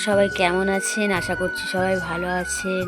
সবাই কেমন আছেন? আশা করছি সবাই ভালো আছেন।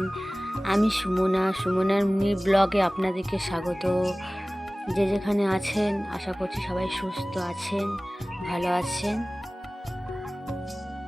আমি সুমনা, সুমনার মি ব্লগে আপনাদেরকে স্বাগত। যে যেখানে আছেন, আশা করছি সবাই সুস্থ আছেন, ভালো আছেন।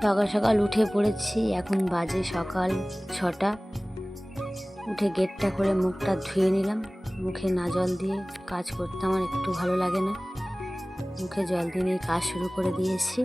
সকাল সকাল উঠে পড়েছি, এখন বাজে সকাল ছটা। উঠে গেটটা করে মুখটা ধুয়ে নিলাম। মুখে না জল দিয়ে কাজ করতে আমার একটু ভালো লাগে না। মুখে জল দিয়ে কাজ শুরু করে দিয়েছি।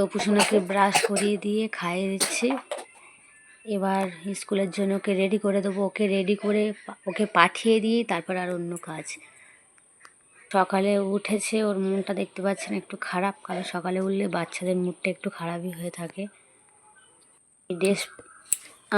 তো পুষণাকে ব্রাশ করিয়ে দিয়ে খাইয়ে দিচ্ছি। এবার স্কুলের জন্য ওকে রেডি করে দেবো। ওকে রেডি করে ওকে পাঠিয়ে দিয়ে তারপর আর অন্য কাজ। সকালে উঠেছে, ওর মনটা দেখতে পাচ্ছেন একটু খারাপ। কারণ সকালে উঠলে বাচ্চাদের মুডটা একটু খারাপই হয়ে থাকে। ড্রেস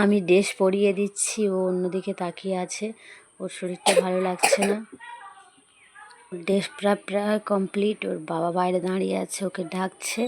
আমি ড্রেস পরিয়ে দিচ্ছি, ও অন্যদিকে তাকিয়ে আছে। ওর শরীরটা ভালো লাগছে না। ড্রেস প্রায় প্রায় কমপ্লিট ওর বাবা বাইরে দাঁড়িয়ে আছে, ওকে ডাকছে।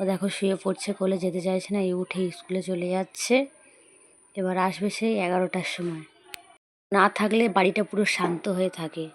ও দেখো শুয়ে পড়ছে, কোলে যেতে চাইছে না, এই উঠে স্কুলে চলে যাচ্ছে। এবার আসবে সেই এগারোটার সময়। না থাকলে বাড়িটা পুরো শান্ত হয়ে থাকে।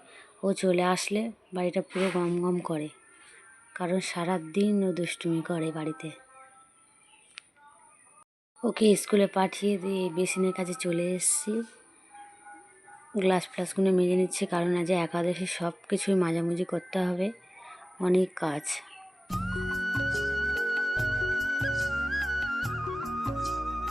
ও চলে আসলে বাড়িটা পুরো গম গম করে, কারণ সারা দিন ও দুষ্টুমি করে বাড়িতে। ওকে স্কুলে পাঠিয়ে দিয়ে বেসিনের কাছে চলে এসেছি। গ্লাস ফ্লাসগুলো মেজে নিচ্ছে, কারণ আজ একাদশী সব কিছুই মাঝামুঝি করতে হবে। অনেক কাজ।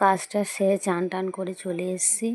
কাজটা সেরে চান টান করে চলে এসেছি।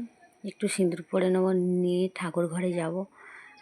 একটু সিঁদুর পরে নেব, নিয়ে ঠাকুর ঘরে যাব।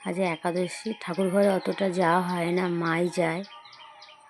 আজ একাদশী, ঠাকুর ঘরে অতটা যাওয়া হয় না, মাই যায়।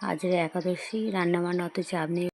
আজ একাদশী, রান্নাবান্না অত চাপ নেই।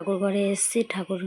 ঠাকুর ঘরে এসেছি, ঠাকুর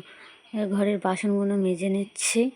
ঘরের বাসনগুলো মেজে নিচ্ছি।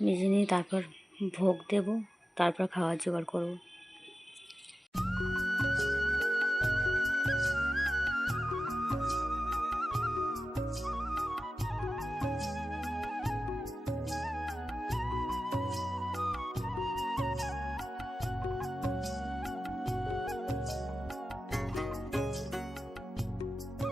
মেজে নিয়ে তারপর ভোগ দেব, তারপর খাওয়ার জোগাড় করব।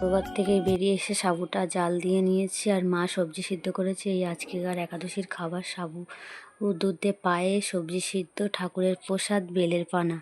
ঘর থেকে বেরিয়ে এসে সাবুটা জাল দিয়ে নিয়েছি আর মা সবজি সিদ্ধ করেছে। এই আজকেকার একাদশীর খাবার সাবু ও দুধ পায়ে সবজি সিদ্ধ, ঠাকুরের প্রসাদ, বেলের পানা।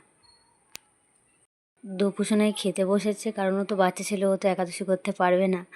দুপুসনায় খেতে বসেছে, কারণ ও তো বাচ্চা ছেলে, ও তো একাদশী করতে পারবে না।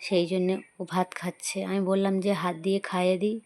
সেই জন্যে ও ভাত খাচ্ছে। আমি বললাম যে, হাত দিয়ে খাইয়ে দিই?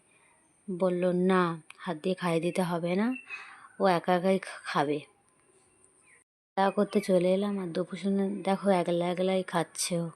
বলল, না, হাত দিয়ে খাইয়ে দিতে হবে না। ও একা একাই খাবে। খাওয়া করতে চলে এলাম আর দুপুসনে দেখো একলা একলাই খাচ্ছে ও।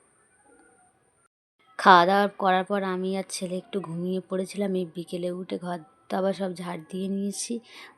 খাওয়া দাওয়া করার পর আমি আর ছেলে একটু ঘুমিয়ে পড়েছিলাম। এই বিকেলে উঠে ঘর আবার সব ঝাড় দিয়ে নিয়েছি।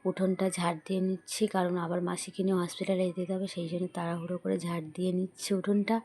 উঠোনটা ঝাড় দিয়ে নিচ্ছি কারণ আবার মাসিকে নিয়ে হসপিটালে যেতে হবে, সেই জন্য তাড়াহুড়ো করে ঝাড় দিয়ে নিচ্ছি উঠোনটা।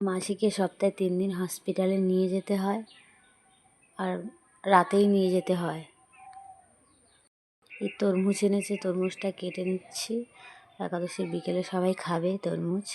মাসিকে সপ্তাহে তিন দিন হসপিটালে নিয়ে যেতে হয় আর রাতেই নিয়ে যেতে হয়। এই তরমুজ এনেছে তরমুজটা কেটে নিচ্ছি। একাদশী বিকেলে সবাই খাবে তরমুজ।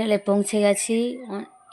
হসপিটালে পৌঁছে গেছি।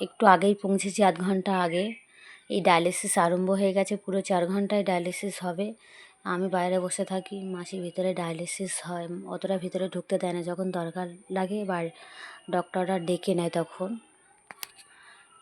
একটু আগেই পৌঁছেছি আধ ঘণ্টা আগে। এই ডায়ালিসিস আরম্ভ হয়ে গেছে, পুরো চার ঘন্টায় ডায়ালিসিস হবে। আমি বাইরে বসে থাকি মাসি ভিতরে ডায়ালিসিস হয়, অতটা ভিতরে ঢুকতে দেয় না, যখন দরকার লাগে বা ডক্টররা ডেকে নেয় তখন।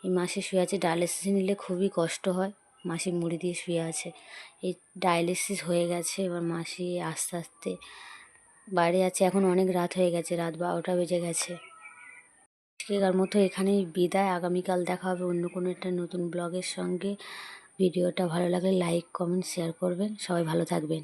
এই মাসি শুয়ে আছে, ডায়ালিসিস নিলে খুবই কষ্ট হয়, মাসি মুড়ি দিয়ে শুয়ে আছে। এই ডায়ালিসিস হয়ে গেছে, এবার মাসি আস্তে আস্তে বাইরে আছে এখন অনেক রাত হয়ে গেছে, রাত বারোটা বেজে গেছে। আজকেকার মতো এখানেই বিদায়। আগামীকাল দেখা হবে অন্য কোনো একটা নতুন ব্লগের সঙ্গে। ভিডিওটা ভালো লাগলে লাইক, কমেন্ট, শেয়ার করবেন। সবাই ভালো থাকবেন।